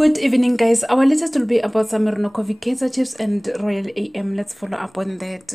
Good evening, guys. Our latest will be about Samir Nurkovic, Kaizer Chiefs, and Royal AM. Let's follow up on that.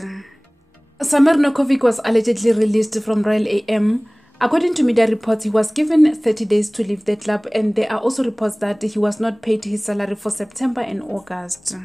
Samir Nurkovic was allegedly released from Royal AM. According to media reports, he was given 30 days to leave the club, and there are also reports that he was not paid his salary for September and August.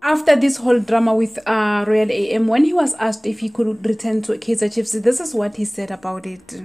After this whole drama with uh, Royal AM, when he was asked if he could return to Kaizer Chiefs, this is what he said about it.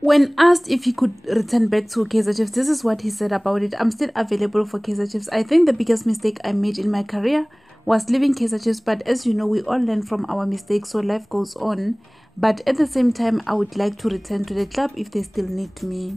When asked if he could return back to Kaizer Chiefs, this is what he said about it. I'm still available for Kaizer Chiefs. I think the biggest mistake I made in my career was leaving Kaizer Chiefs, but as you know, we all learn from our mistakes, so life goes on. But at the same time, I would like to return to the club if they still need me.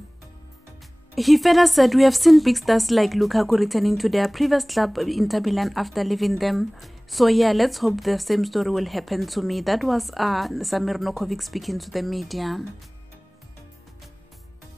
He further said, We have seen big stars like Lukaku returning to their previous club, Inter Milan, after leaving them. So, yeah, let's hope the same story will happen to me. That was uh, Samir Nurkovic speaking to the media.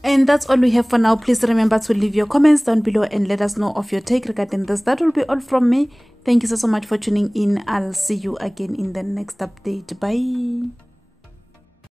And that's all we have for now. Please remember to leave your comments down below and let us know of your take regarding this. That will be all from me. Thank you so, so much for tuning in. I'll see you again in the next update. Bye.